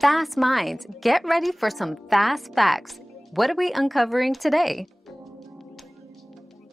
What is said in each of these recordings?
Fast minds, get ready for some fast facts. What are we uncovering today?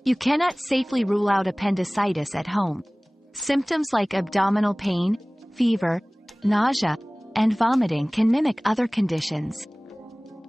You cannot safely rule out appendicitis at home. Symptoms like abdominal pain, fever, nausea, and vomiting can mimic other conditions.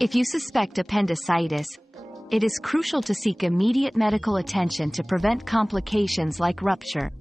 If you suspect appendicitis, it is crucial to seek immediate medical attention to prevent complications like rupture.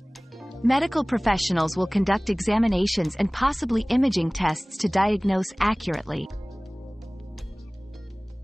Medical professionals will conduct examinations and possibly imaging tests to diagnose accurately.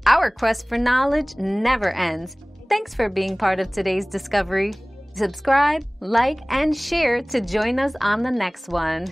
Our quest for knowledge never ends. Thanks for being part of today's discovery. Subscribe, like, and share to join us on the next one.